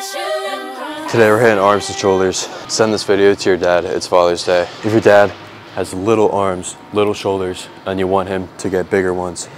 Today we're hitting arms and shoulders. Send this video to your dad. It's Father's Day. If your dad has little arms, little shoulders, and you want him to get bigger ones,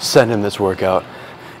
send him this workout.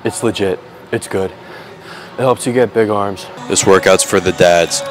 It's legit. It's good. It helps you get big arms. This workout's for the dads.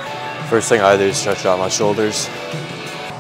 First thing I do is stretch out my shoulders.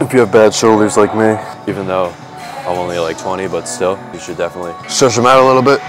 If you have bad shoulders like me, even though I'm only like 20, but still, you should definitely stretch them out a little bit.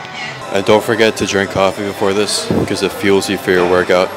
And don't forget to drink coffee before this because it fuels you for your workout.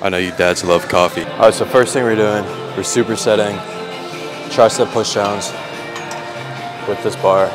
I know you dads love coffee. All right, so first thing we're doing, we're supersetting tricep push downs with this bar,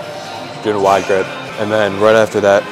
doing a wide grip. And then right after that,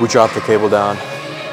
we drop the cable down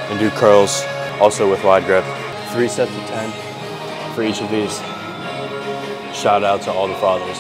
and do curls, also with wide grip. Three sets of 10 for each of these. Shout out to all the fathers.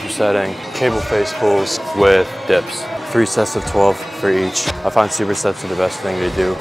Supersetting cable face pulls with dips. Three sets of 12 for each. I find supersets are the best thing to do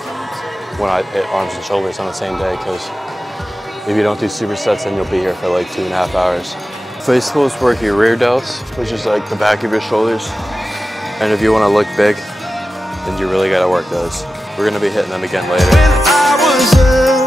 when I hit arms and shoulders on the same day because if you don't do supersets, then you'll be here for like two and a half hours. Face pulls work your rear delts, which is like the back of your shoulders. And if you want to look big, then you really got to work those. We're going to be hitting them again later.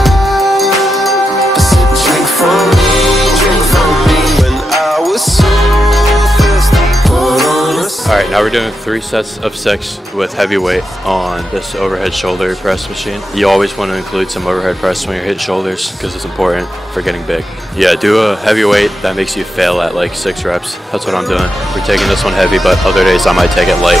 Now we're doing three sets of six with heavy weight on this overhead shoulder press machine. You always want to include some overhead press when you're hitting shoulders because it's important for getting big. Yeah, do a heavy weight that makes you fail at like six reps. That's what I'm doing. We're taking this one heavy, but other days I might take it light.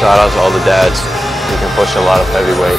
Shout out to all the dads push a lot of heavy weight.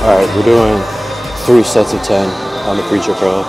All right, we're doing three sets of 10 on the preacher curl.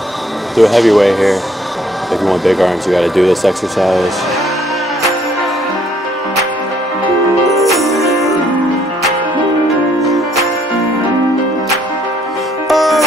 Do a heavy weight here. If you want big arms, you gotta do this exercise.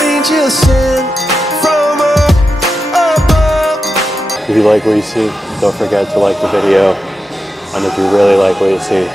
Angel sent from up above. If you like what you see, don't forget to like the video. And if you really like what you see,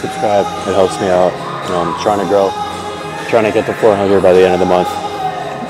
subscribe. It helps me out. You know, I'm trying to grow, trying to get to 400 by the end of the month.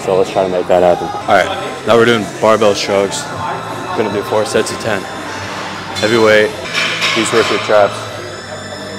So let's try to make that happen. All right, now we're doing barbell shrugs. Gonna do four sets of 10. Heavyweight, these work your traps.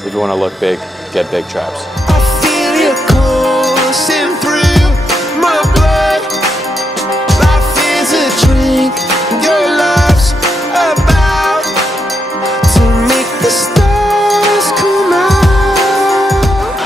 If you wanna look big, get big traps.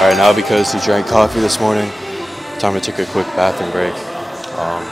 All right, now because you drank coffee this morning, time to take a quick bathroom break. Um,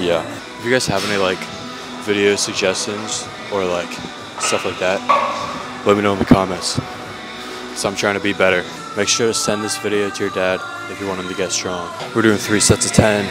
yeah. If you guys have any like video suggestions or like stuff like that, let me know in the comments. So I'm trying to be better. Make sure to send this video to your dad if you want him to get strong. We're doing three sets of 10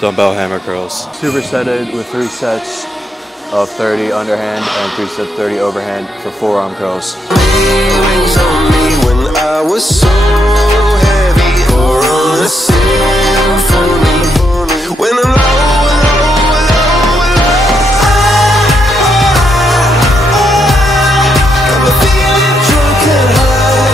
dumbbell hammer curls. Supersetted with three sets of 30 underhand and three sets of 30 overhand for forearm curls.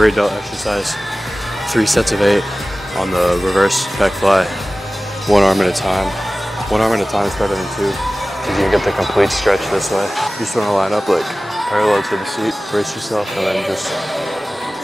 Rear delt exercise. Three sets of eight on the reverse back fly. One arm at a time. One arm at a time is better than two. Because you can get the complete stretch this way. You just want to line up like parallel to the seat, brace yourself, and then just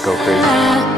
go crazy.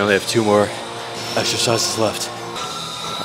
We only have two more exercises left.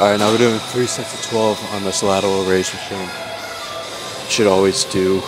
All right, now we're doing three sets of 12 on this lateral raise machine. You should always do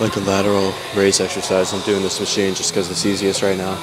like a lateral raise exercise. I'm doing this machine just because it's easiest right now.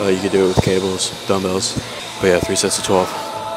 Uh, you could do it with cables, dumbbells. But yeah, three sets of 12.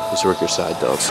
Just work your side delts.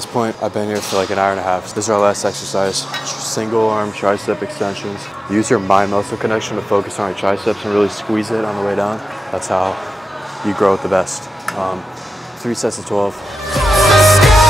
This point, I've been here for like an hour and a half. This is our last exercise. Single arm tricep extensions. Use your mind muscle connection to focus on your triceps and really squeeze it on the way down. That's how you grow it the best. Um, three sets of 12. the sky.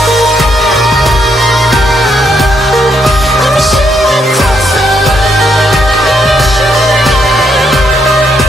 Let me shoot across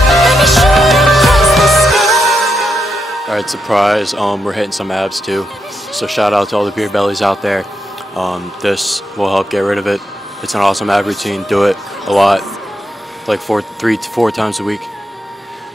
Let me shoot across the sky. All right, surprise. Um, we're hitting some abs too. So shout out to all the beer bellies out there. Um, this will help get rid of it. It's an awesome ab routine. Do it a lot, like four, three to four times a week.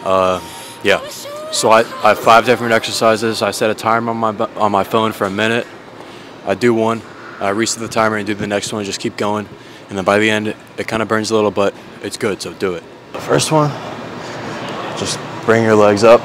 Uh, yeah. So I, I have five different exercises. I set a timer on my on my phone for a minute. I do one, I reset the timer and do the next one. Just keep going, and then by the end, it, it kind of burns a little, but it's good. So do it. The first one, just bring your legs up,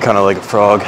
kind of like a frog.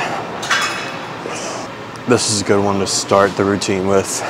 This is a good one to start the routine with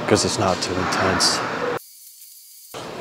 because it's not too intense.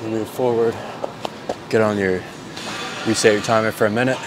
You move forward, get on your, reset your timer for a minute.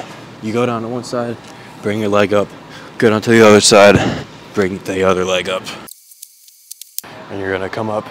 You go down to one side, bring your leg up, get onto the other side, bring the other leg up. And you're gonna come up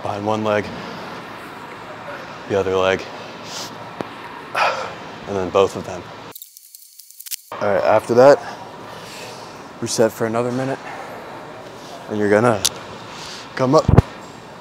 behind one leg, the other leg, and then both of them. All right, after that, reset for another minute, and you're gonna come up,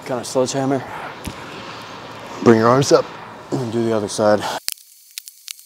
kind of sledgehammer, bring your arms up, and do the other side.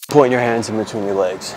Point your hands in between your legs.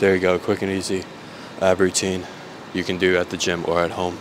There you go, quick and easy ab routine you can do at the gym or at home.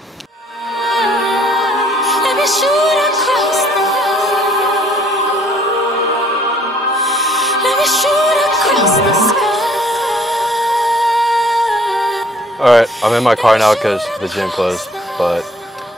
All right, I'm in my car now because the gym closed. But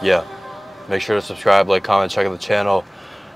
yeah, make sure to subscribe, like, comment, check out the channel.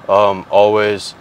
Um, always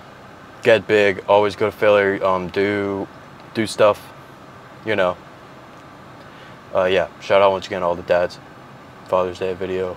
get big. Always go to failure. Um, do do stuff. You know. Uh, yeah. Shout out once again to all the dads. Father's Day video.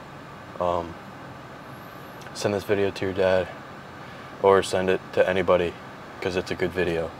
Um, send this video to your dad, or send it to anybody because it's a good video.